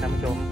ท่านผู้ชม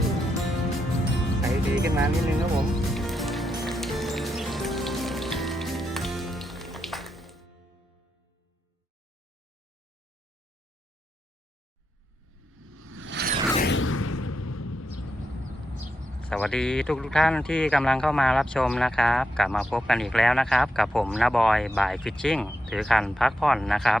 สวัสดีทุกทุกท่านที่กำลังเข้ามารับชมนะครับ กลับมาพบกันอีกแล้วนะครับ กับผมนาบอยบ่ายฟิชชิ่งถือคันพักผ่อนนะครับ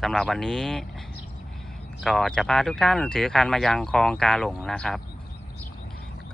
สำหรับวันนี้ ก็จะพาทุกท่านถือคันมายังคลองกาหลงนะครับ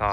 ก็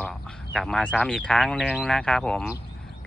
กลับมาซ้ำอีกครั้งหนึ่งนะครับผม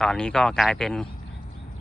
ตอนนี้ก็กลายเป็น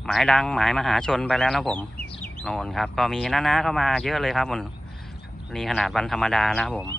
หมายดังหมายมหาชนไปแล้วนะผมโน่นครับ ก็มีน้าๆเข้ามาเยอะเลยครับผมนี่ขนาดวันธรรมดานะครับผม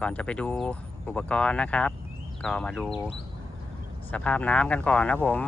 ก่อนจะไปดูอุปกรณ์นะครับ ก็มาดูสภาพน้ำกันก่อนนะผม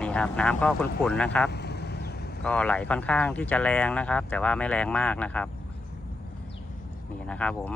นี่ครับน้ำก็ขุ่นๆนะครับ ก็ไหลค่อนข้างที่จะแรงนะครับ แต่ว่าไม่แรงมากนะครับ นี่นะครับผม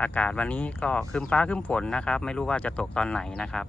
อากาศวันนี้ก็ครึ้มฟ้าครึ้มฝนนะครับ ไม่รู้ว่าจะตกตอนไหนนะครับ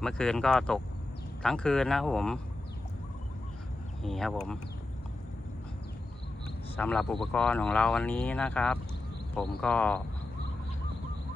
เมื่อคืนก็ตกทั้งคืนนะผมนี่ครับผมสำหรับอุปกรณ์ของเราวันนี้นะครับ ผมก็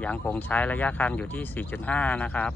ยังคงใช้ระยะคันอยู่ที่ 4.5 นะครับ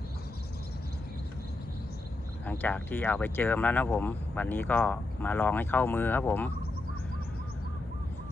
หลังจากที่เอาไปเจิมแล้วนะผม วันนี้ก็มาลองให้เข้ามือครับผม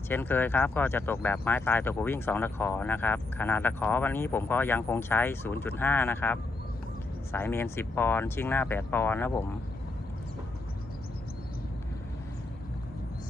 เช่นเคยครับ ก็จะตกแบบไม้ตายตัวกวิ่ง 2 ตะขอนะครับ ขนาดตะขอวันนี้ผมก็ยังคงใช้ 0.5 นะครับ สายเมน 10 ปอนด์ชิ่งหน้า 8 ปอนด์นะผม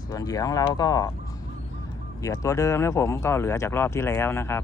ส่วนเหยื่อของเราก็ เหยื่อตัวเดิมนะผมก็เหลือจากรอบที่แล้วนะครับ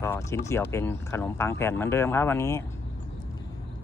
ก็ชิ้นเกี่ยวเป็นขนมปังแผ่นเหมือนเดิมครับวันนี้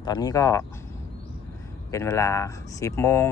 ตอนนี้ก็เป็นเวลา 10โมง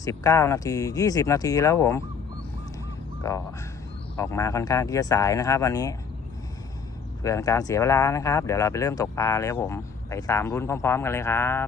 19 นาที 20 นาทีแล้วผม ก็ออกมาค่อนข้างที่จะสายนะครับ วันนี้ เพื่อนการเสียเวลานะครับ เดี๋ยวเราไปเริ่มตกปลาเลยครับผม ไปตามรุ่นพร้อม ๆ กันเลยครับ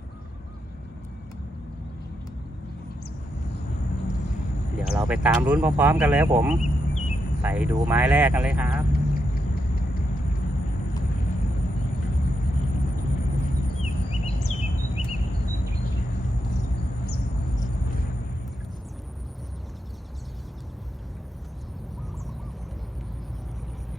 เดี๋ยวเราไปตามรุ่นพร้อมๆกันเลยครับผม ไปดูไม้แรกกันเลยครับ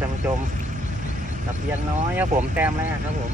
ครับท่านผู้ชมตะเพียนน้อยครับผมแต้มแรกครับผม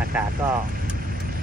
อากาศก็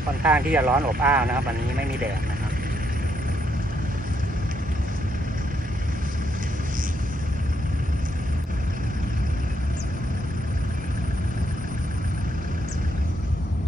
ค่อนข้างที่จะร้อนอบอ้าวนะครับ วันนี้ไม่มีแดดนะครับ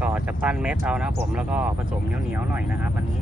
ก็ จะปั้นเม็ดเอานะผมแล้วก็ผสมเหนียวๆหน่อยนะครับวันนี้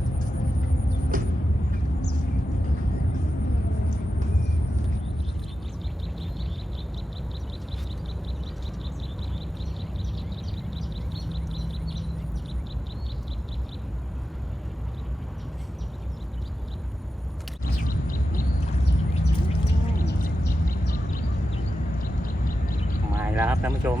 มาแล้วครับท่านผู้ชม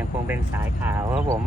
ยังคงเป็นสายขาวครับผม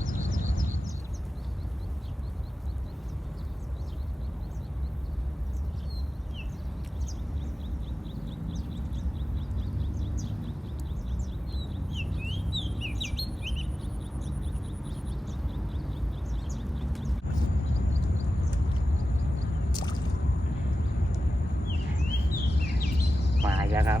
แล้วครับ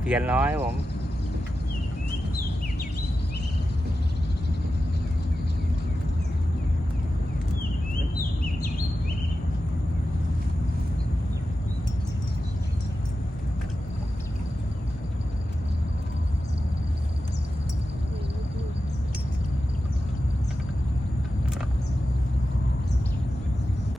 เพียนน้อยผม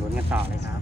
ลุ้นกันต่อเลยครับ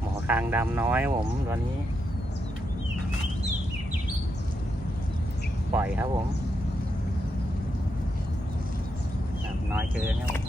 หมอคางดำน้อยผมตัวนี้ ปล่อยครับผมครับน้อยเกินครับผม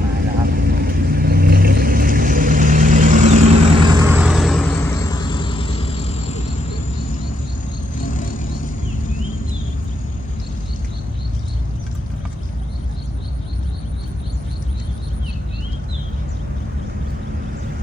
มาแล้วครับ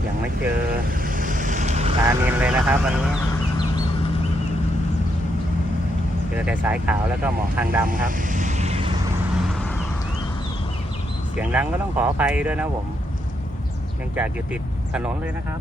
ยังไม่เจอปลาเนียนเลยนะครับวันนี้ เจอแต่สาย ขาวแล้วก็หมอกคางดำครับ เสียงดังก็ต้องขออภัยด้วยนะผมเนื่องจากอยู่ติดถนนเลยนะครับ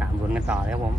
ตามรุนกันต่อเลยครับผม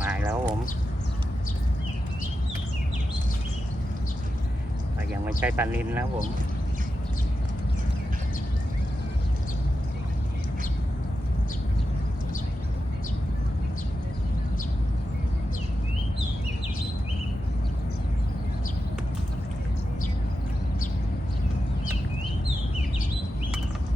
มาอีกแล้วผม แต่ยังไม่ใช่ปลานินนะครับผม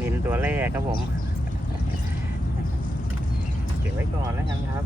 นินตัวแรกครับผมเก็บไว้ก่อนแล้วกันครับ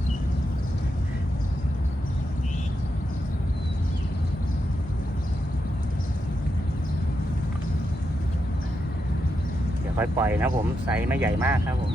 เดี๋ยวค่อยปล่อยนะผมไซส์ไม่ใหญ่มากครับผม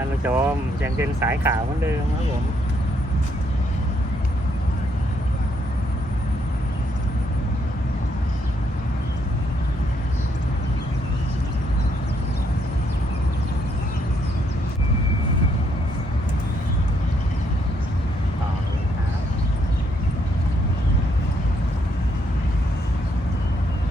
ท่านผู้ชมยังเป็นสายขาวเหมือนเดิมครับผม ต่อเลยครับ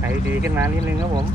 ม ดีขึ้นมานิดนึงครับผม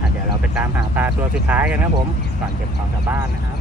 อะเดี๋ยวเราไป ตามหาปลาตัวสุดท้ายกันครับผม ก่อนเก็บของกลับบ้านนะครับ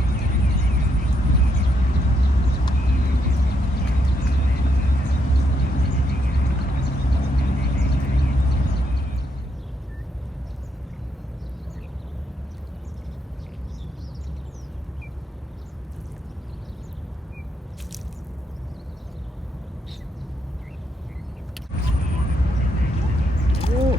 โอ้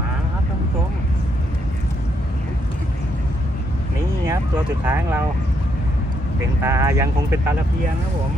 มาแล้วครับท่านผู้ชม นี่ครับ ตัวสุดท้ายของเรา เป็นปลายังคงเป็นปลาละเพียงครับผม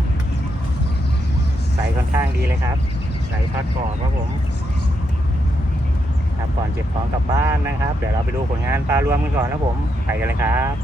ใส่ค่อนข้างดีเลยครับ ใส่ทอดกรอบครับผมครับก่อนเก็บของกลับบ้านนะครับ เดี๋ยวเราไปดูผลงานปลารวมกันก่อนครับผมไปกันเลยครับ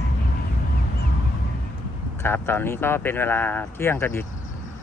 ครับตอนนี้ก็เป็นเวลาเที่ยงกระดิก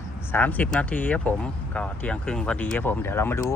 30 นาทีครับผม ก็เที่ยงครึ่งพอดีครับผม เดี๋ยวเรามาดู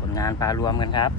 ผลงานปลารวมกันครับ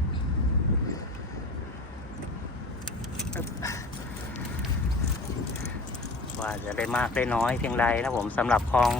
ว่าจะได้มากได้น้อยเพียงใดนะผมสำหรับคลอง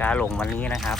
กาหลงวันนี้นะครับ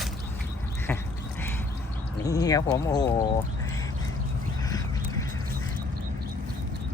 นี่ครับผมโอ้โห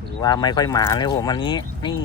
ถือว่าไม่ค่อยหมานเลยผมวันนี้ นี่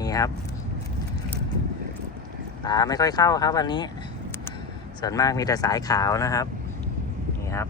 นี่ครับปลาไม่ค่อยเข้าครับวันนี้ ส่วนมากมีแต่สายขาวนะครับ นี่ครับ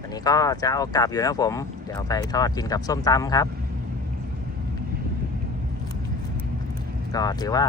วันนี้ก็จะเอากลับอยู่นะผม เดี๋ยวไปทอดกินกับส้มตำครับ ก็ถือว่า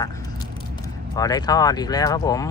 พอได้ทอดอีกแล้วครับผม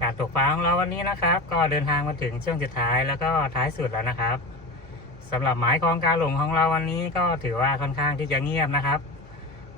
การตกปลาของเราวันนี้นะครับ ก็เดินทางมาถึงช่วงสุดท้ายแล้วก็ท้ายสุดแล้วนะครับสำหรับหมายของการหลงของเราวันนี้ก็ถือว่าค่อนข้างที่จะเงียบนะครับ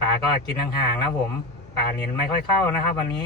ปลาก็กินห่างๆนะผมปลานินไม่ค่อยเข้านะครับ วันนี้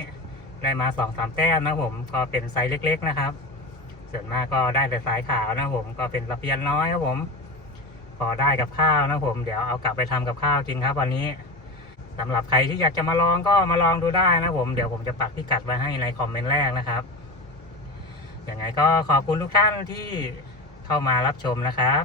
ได้มาสองสามแต้มนะผมก็เป็นไซส์เล็ก ๆ นะครับ ส่วนมากก็ได้แต่สายขาวนะผมก็เป็นตะเพียนน้อยครับผม พอได้กับข้าวนะผม เดี๋ยวเอากลับไปทำกับข้าวกินครับ วันนี้สำหรับใครที่อยากจะมาลองก็มาลองดูได้นะผม เดี๋ยวผมจะปักพิกัดไว้ให้ในคอมเมนต์แรกนะครับยังไงก็ขอบคุณทุกท่านที่เข้ามารับชมนะครับ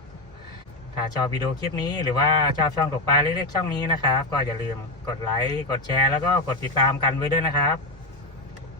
ถ้าชอบวิดีโอคลิปนี้หรือว่าชอบช่องตกปลาเล็กๆช่องนี้นะครับ ก็อย่าลืมกดไลค์กดแชร์แล้วก็กดติดตามกันไว้ด้วยนะครับ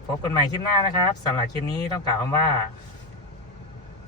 พบกันใหม่คลิปหน้านะครับสำหรับคลิปนี้ต้องกล่าวคำว่า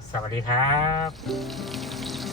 สวัสดีครับ